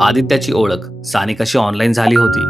आदित्याची ओळख सानिकाशी ऑनलाईन झाली होती?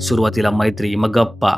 सुरुवातीला मैत्री मग गप्पा.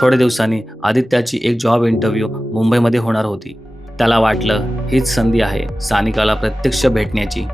थोड्या दिवसांनी आदित्याची एक जॉब इंटरव्ह्यू मुंबईमध्ये होणार होती. त्याला वाटलं हीच संधी आहे सानिकाला प्रत्यक्ष भेटण्याची.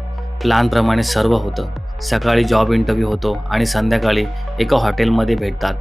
प्लॅनप्रमाणे सर्व होतं. सकाळी जॉब इंटरव्ह्यू होतो आणि संध्याकाळी एका हॉटेलमध्ये भेटतात.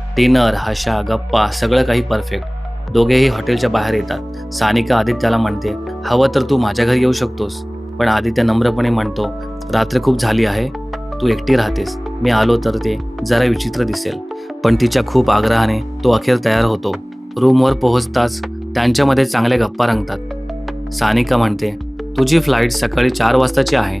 डिनर हशा गप्पा सगळं काही परफेक्ट दोघेही हॉटेलच्या बाहेर येतात. सानिका आदित्याला म्हणते हवं तर तू माझ्या घरी येऊ शकतोस. पण आदित्य नम्रपणे म्हणतो रात्र खूप झाली आहे. तू एकटी राहतेस. मी आलो तर ते जरा विचित्र दिसेल. पण तिच्या खूप आग्रहाने तो अखेर तयार होतो. रूमवर पोहोचताच त्यांच्यामध्ये चांगल्या गप्पा रंगतात. सानिका म्हणते तुझी फ्लाईट सकाळी चार वाजताची आहे.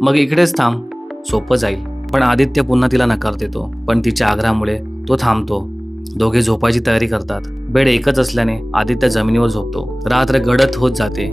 मग इकडेच थांब. सोपं जाईल. पण आदित्य पुन्हा तिला नकार देतो पण तिच्या आग्रहामुळे तो थांबतो. दोघे झोपायची तयारी करतात. बेड एकच असल्याने आदित्य जमिनीवर झोपतो. रात्र गडद होत जाते.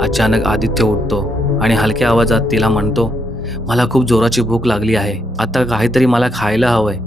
अचानक आदित्य उठतो आणि हलक्या आवाजात तिला म्हणतो मला खूप जोराची भूक लागली आहे. आता काहीतरी मला खायला हवंय.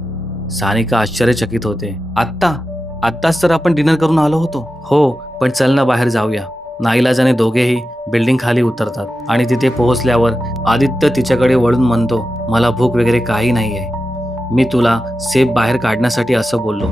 सानिका आश्चर्यचकित होते. आत्ता? आत्ताच तर आपण डिनर करून आलो होतो. हो पण चल ना बाहेर जाऊया. नाईलाजाने दोघेही बिल्डिंग खाली उतरतात आणि तिथे पोहोचल्यावर आदित्य तिच्याकडे वळून म्हणतो मला भूक वगैरे काही नाही आहे मी तुला सेफ बाहेर काढण्यासाठी असं बोललो.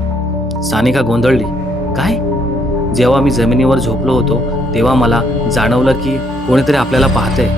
सानिका गोंधळली काय? जेव्हा मी जमिनीवर झोपलो होतो तेव्हा मला जाणवलं की कोणीतरी आपल्याला पाहतंय.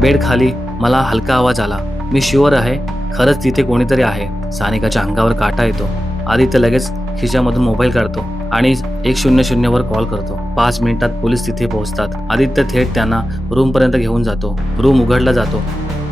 बेड खाली मला हलका आवाज आला. मी शुअर आहे खरंच तिथे कोणीतरी आहे. सानिकाच्या अंगावर काटा येतो. आदित्य लगेच खिशामधून मोबाईल काढतो आणि एक शून्य शून्यवर कॉल करतो. पाच मिनिटात पोलीस तिथे पोहोचतात. आदित्य थेट त्यांना रूमपर्यंत घेऊन जातो. रूम उघडला जातो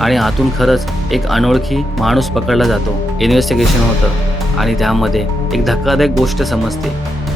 आणि आतून खरंच एक अनोळखी माणूस पकडला जातो. इन्व्हेस्टिगेशन होतं आणि त्यामध्ये एक धक्कादायक गोष्ट समजते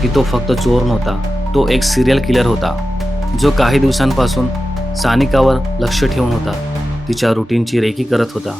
की तो फक्त चोर नव्हता. तो एक सिरियल किलर होता. जो काही दिवसांपासून सानिकावर लक्ष ठेवून होता. तिच्या रुटीनची रेकी करत होता.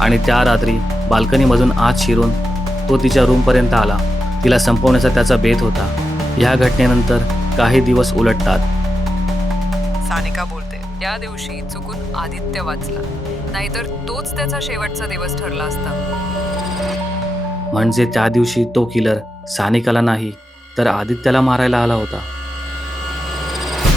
आणि त्या रात्री बाल्कनीमधून आत शिरून तो तिच्या रूमपर्यंत आला. तिला संपवण्याचा त्याचा बेत होता. या घटनेनंतर काही दिवस उलटतात. सानिका बोलते त्या दिवशी चुकून आदित्य वाचला. नाहीतर तोच त्याचा शेवटचा दिवस ठरला असता. म्हणजे त्या दिवशी तो किलर सानिकाला नाही तर आदित्याला मारायला आला होता.